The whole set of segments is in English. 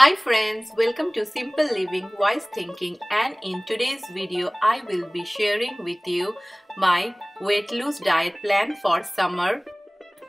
Hi friends, welcome to Simple Living Wise Thinking and in today's video I will be sharing with you my weight loss diet plan for summer.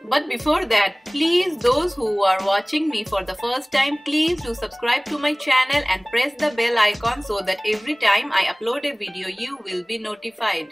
But before that, please those who are watching me for the first time, please do subscribe to my channel and press the bell icon so that every time I upload a video you will be notified.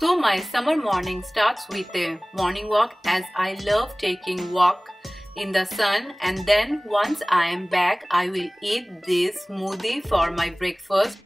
So my summer morning starts with a morning walk as I love taking walk in the sun and then once I am back I will eat this smoothie for my breakfast.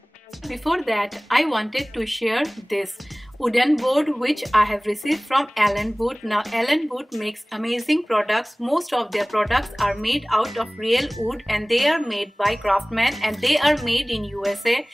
Before that I wanted to share this wooden board which I have received from Allen Booth. Now Allen Booth makes amazing products. Most of their products are made out of real wood and they are made by craftsmen and they are made in USA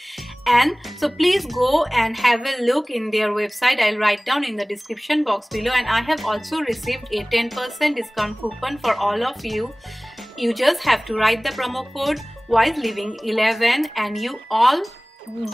and so please go and have a look in their website. I'll write down in the description box below. And i have also received a 10% discount coupon for all of you. You just have to write the promo code wise living 11 and you all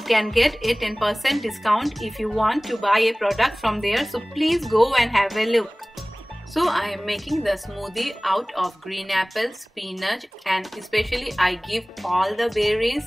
can get a 10% discount if you want to buy a product from there. So please go and have a look so I am making the smoothie out of green apple, spinach and especially I give all the berries.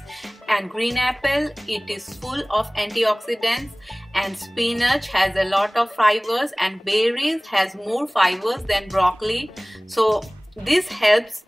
And green apple it is full of antioxidants. And spinach has a lot of fibers. And berries has more fibers than broccoli. So this helps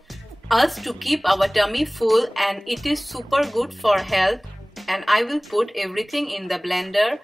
us to keep our tummy full. And it is super good for health. And I will put everything in the blender.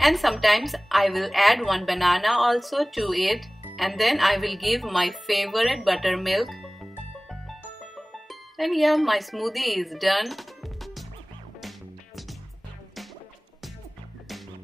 And sometimes I will add one banana also to it and then I will give my favorite buttermilk. And yeah my smoothie is done.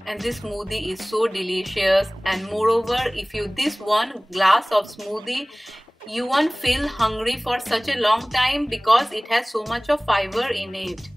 And this smoothie is so delicious. And moreover if you this one glass of smoothie you won't feel hungry for such a long time because it has so much of fiber in it.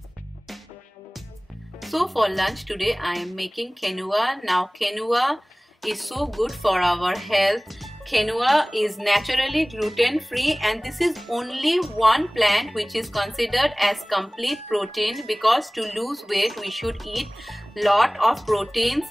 So for lunch today I am making quinoa. Now quinoa is so good for our health Quinoa is naturally gluten free and this is only one plant which is considered as complete protein because to lose weight we should eat lot of proteins.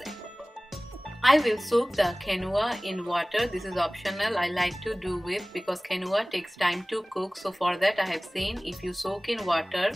I will soak the quinoa in water. This is optional. I like to do with because quinoa takes time to cook. So for that I have seen if you soak in water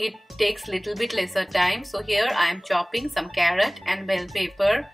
it takes little bit lesser time. So here I am chopping some carrot and bell pepper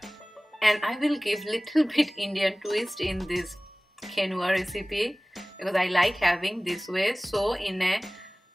and I will give little bit Indian twist in this quinoa recipe because I like having this way. So in a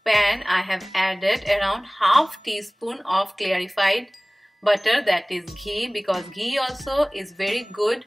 pan I have added around half teaspoon of clarified butter that is ghee because ghee also is very good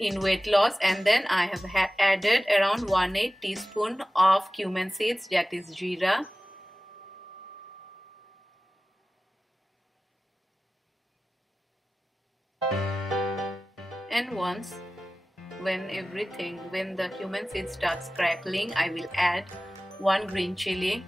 in weight loss. And then I have added around 1 8 teaspoon of cumin seeds that is jeera and once when everything when the cumin seed starts crackling I will add one green chili.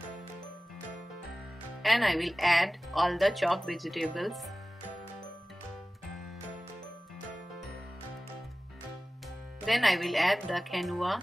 And I will add all the chopped vegetables. Then I will add the quinoa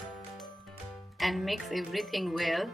and mix everything well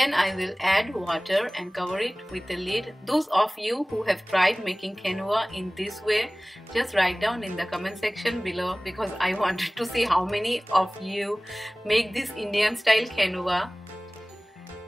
Then I will add water and cover it with a lid. Those of you who have tried making quinoa in this way, just write down in the comment section below because I wanted to see how many of you make this Indian style quinoa.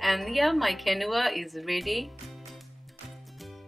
And yeah, my quinoa is ready.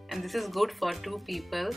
And this is good for two people.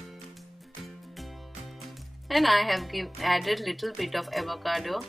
And I have give, added little bit of avocado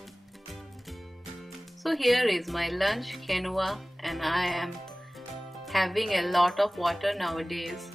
so here is my lunch quinoa and I am having a lot of water nowadays.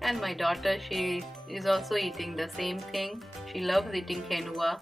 And my daughter, she is also eating the same thing. She loves eating quinoa.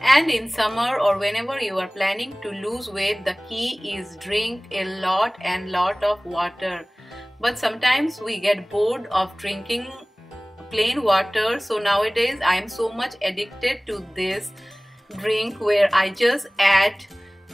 And in summer or whenever you are planning to lose weight, the key is drink a lot and lot of water. But sometimes we get bored of drinking plain water. So nowadays I am so much addicted to this drink where I just add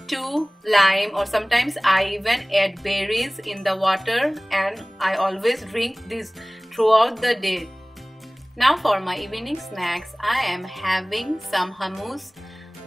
two lime or sometimes I even add berries in the water and I always drink this throughout the day. Now for my evening snacks, I am having some hummus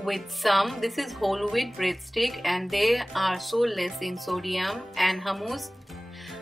with some, this is whole wheat breadstick and they are so less in sodium and hummus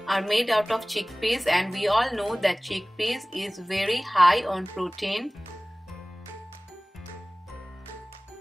are made out of chickpeas and we all know that chickpeas is very high on protein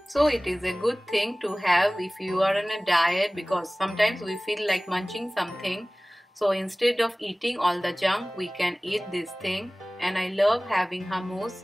so it is a good thing to have if you are on a diet because sometimes we feel like munching something. So instead of eating all the junk we can eat this thing. And I love having hummus.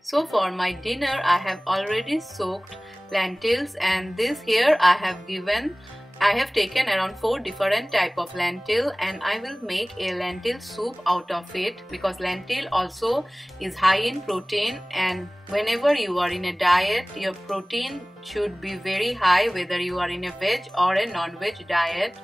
So for my dinner I have already soaked lentils and this here I have given I have taken around 4 different type of lentil and I will make a lentil soup out of it because lentil also is high in protein and whenever you are in a diet your protein should be very high whether you are in a veg or a non-veg diet.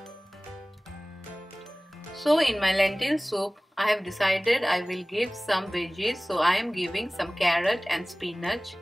So in my lentil soup I have decided I will give some veggies so I am giving some carrot and spinach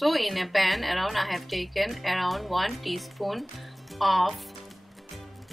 So in a pan around I have taken around 1 teaspoon of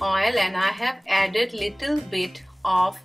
oil and I have added little bit of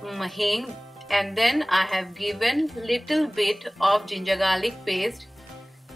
mm, hing. And then I have given little bit of ginger garlic paste.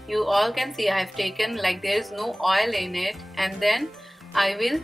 You all can see I have taken like there is no oil in it. And then I will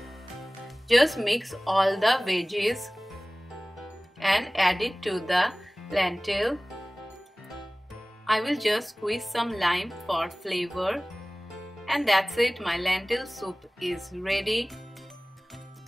just mix all the veggies and add it to the lentil I will just squeeze some lime for flavor. And that's it. My lentil soup is ready.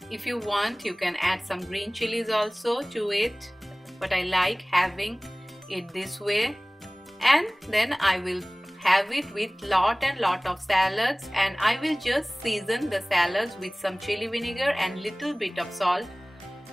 If you want you can add some green chilies also to it. But I like having it this way. And then I will have it with lot and lot of salads. And I will just season the salads with some chili vinegar and little bit of salt.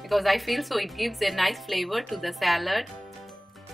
Because I feel so it gives a nice flavor to the salad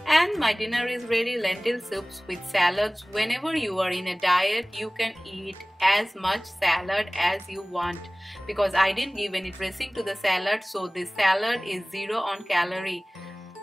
and my dinner is ready lentil soups with salads. Whenever you are in a diet, you can eat as much salad as you want because I didn't give any dressing to the salad so this salad is zero on calorie.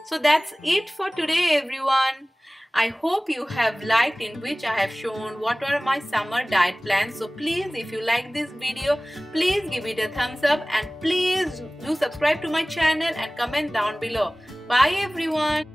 So that's it for today everyone. I hope you have liked in which I have shown what are my summer diet plans. So please if you like this video, please give it a thumbs up and please do subscribe to my channel and comment down below. Bye everyone.